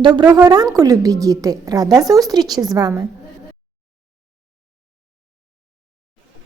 Доброго ранку, любі діти! Рада зустрічі з вами!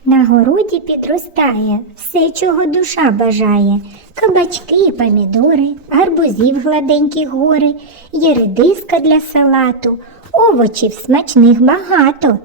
На городі підростає все, чого душа бажає. Кабачки, і помідори, гарбузів гладенькі гори, є редиска для салату, овочів смачних багато.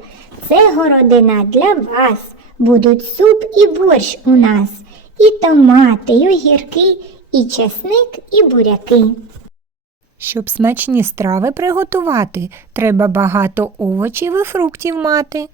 Це городина для вас. Будуть суп і борщ у нас, і томати, і огірки, і часник, і буряки. Щоб смачні страви приготувати, треба багато овочів і фруктів мати.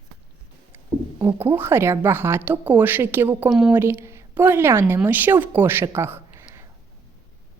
У кухаря багато кошиків у коморі. Поглянемо, що в кошиках.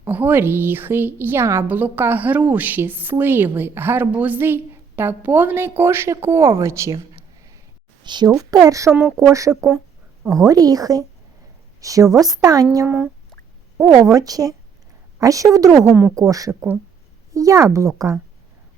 Горіхи, яблука, груші, сливи, гарбузи та повний кошик овочів. Що в першому кошику? Горіхи. Що в останньому? Овочі. А що в другому кошику? Яблука.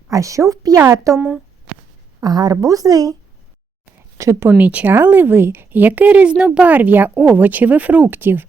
А що в п'ятому? Гарбузи. Чи помічали ви, яке різнобарв'я овочів і фруктів?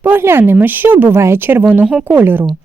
Поглянемо, що буває червоного кольору.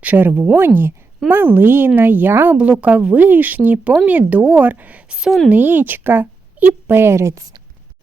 Червоні малина, яблука, вишні, помідор, суничка і перець.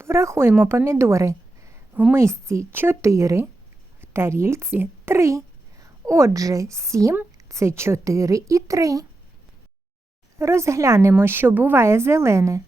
Порахуємо помідори. В мисці 4, в тарільці 3. Отже, 7 це 4 і 3. Розглянемо, що буває зелене.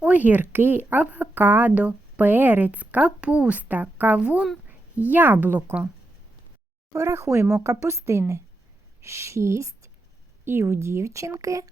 Огірки, авокадо, перець, капуста, кавун, яблуко. Порахуємо капустини. Шість. І у дівчинки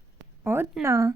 одна.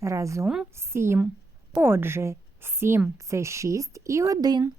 Разом сім. Отже, сім це шість і один.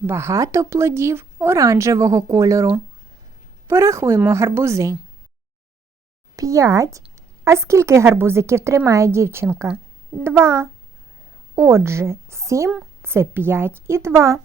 Багато плодів оранжевого кольору. Порахуємо гарбузи. П'ять. А скільки гарбузиків тримає дівчинка? Два. Отже, сім це п'ять і два.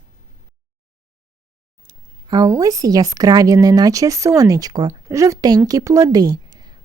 А ось яскраві, неначе сонечко, жовтенькі плоди.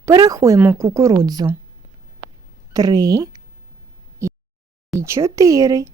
Порахуємо кукурудзу. Три і чотири.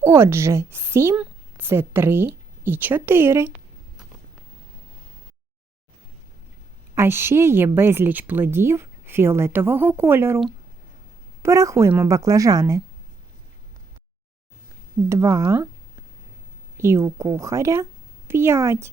Отже, сім це три і чотири. А ще є безліч плодів фіолетового кольору. Порахуємо баклажани. Два. І у кухаря п'ять.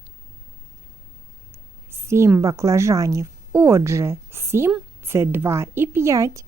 Сім баклажанів. Отже, сім це два і п'ять.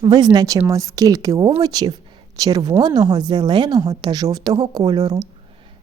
Визначимо, скільки овочів червоного, зеленого та жовтого кольору.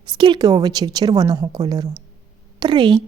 Скільки овочів червоного кольору? Три.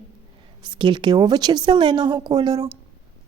Скільки овочів зеленого кольору?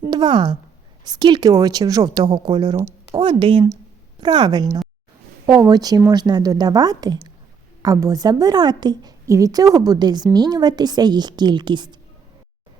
Два. Скільки овочів жовтого кольору? Один. Правильно. Овочі можна додавати або забирати, і від цього буде змінюватися їх кількість.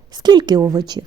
Скільки овочів?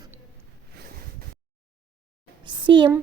Сім.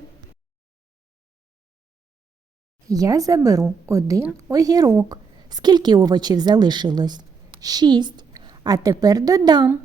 Я заберу один огірок. Скільки овочів залишилось? Шість. А тепер додам.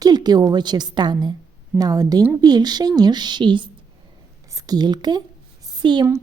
Скільки овочів стане? На один більше, ніж шість. Скільки? Сім.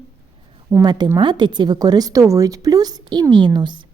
У математиці використовують плюс і мінус.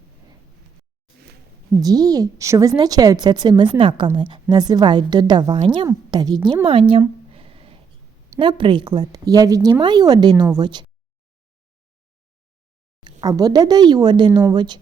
Дії, що визначаються цими знаками, називають додаванням та відніманням. Наприклад, я віднімаю один овоч або додаю один овоч.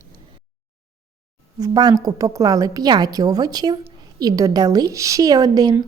В банку поклали 5 овочів і додали ще один.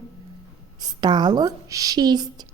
Стало 6.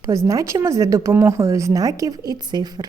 Позначимо за допомогою знаків і цифр.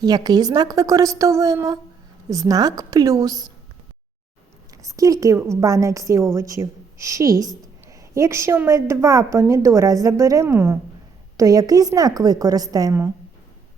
Який знак використовуємо? Знак плюс. Скільки в баночці овочів? 6. Якщо ми два помідора заберемо, то який знак використаємо?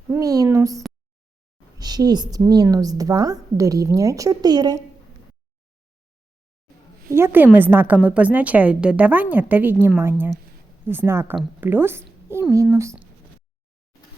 Мінус. 6 мінус 2 дорівнює 4. Якими знаками позначають додавання та віднімання? Знаком плюс і мінус.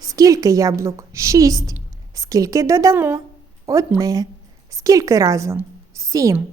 Скільки яблук? 6. Скільки додамо? Одне. Скільки разом? 7.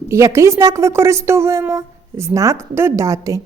Який знак використовуємо? Знак додати.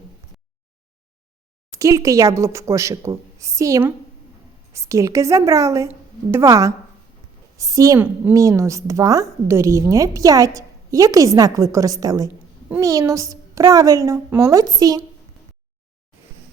Скільки яблук в кошику? 7. Скільки забрали? 2. 7 мінус 2 дорівнює 5. Який знак використали? Мінус. Правильно, молодці.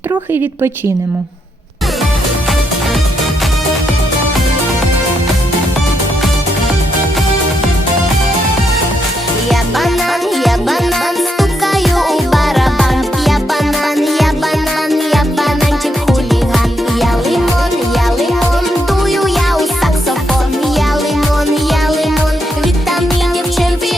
Трохи відпочинемо.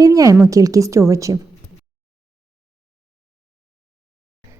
Порівняємо кількість овочів.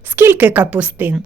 Скільки капустин?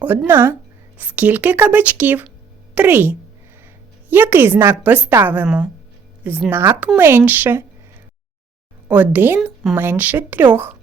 Одна. Скільки кабачків? Три. Який знак поставимо? Знак менше. Один менше трьох.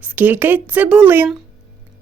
Скільки цибулин?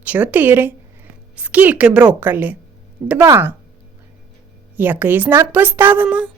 Чотири. Скільки брокколі? Два. Який знак поставимо?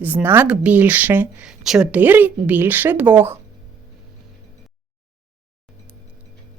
Знак більше. Чотири більше двох.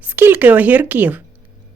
Скільки огірків?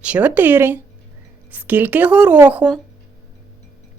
Чотири. Скільки гороху?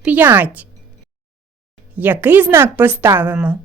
П'ять. Який знак поставимо?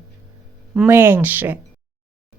Менше.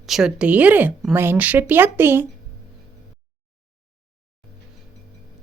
Чотири менше п'яти.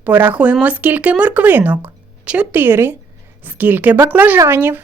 Порахуємо, скільки морквинок. Чотири. Скільки баклажанів?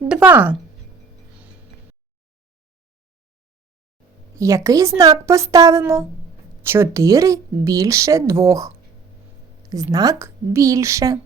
Два. Який знак поставимо? Чотири більше двох. Знак більше.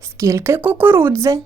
Скільки кукурудзи?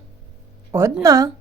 Одна.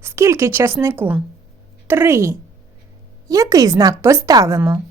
Скільки часнику? Три. Який знак поставимо?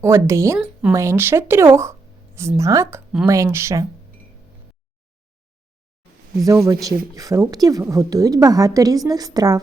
Один менше трьох. Знак менше. З овочів і фруктів готують багато різних страв.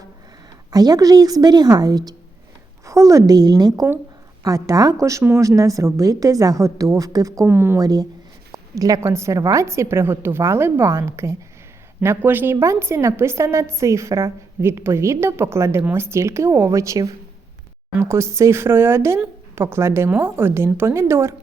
А як же їх зберігають? В холодильнику, а також можна зробити заготовки в коморі. Для консервації приготували банки. На кожній банці написана цифра. Відповідно, покладемо стільки овочів. В банку з цифрою 1 покладемо один помідор.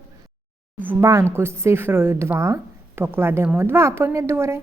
В банку з цифрою 2 покладемо 2 помідори.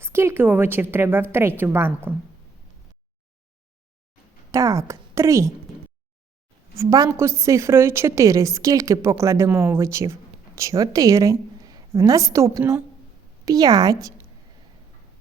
Скільки овочів треба в третю банку? Так, 3. В банку з цифрою 4 скільки покладемо овочів? 4. В наступну 5.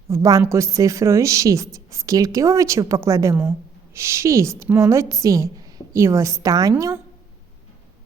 В банку з цифрою 6 скільки овочів покладемо? 6. Молодці. І в останню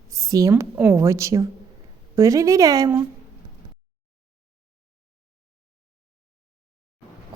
7 овочів. Перевіряємо.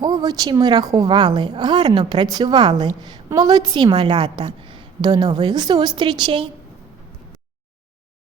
Овочі ми рахували, гарно працювали. Молодці малята. До нових зустрічей!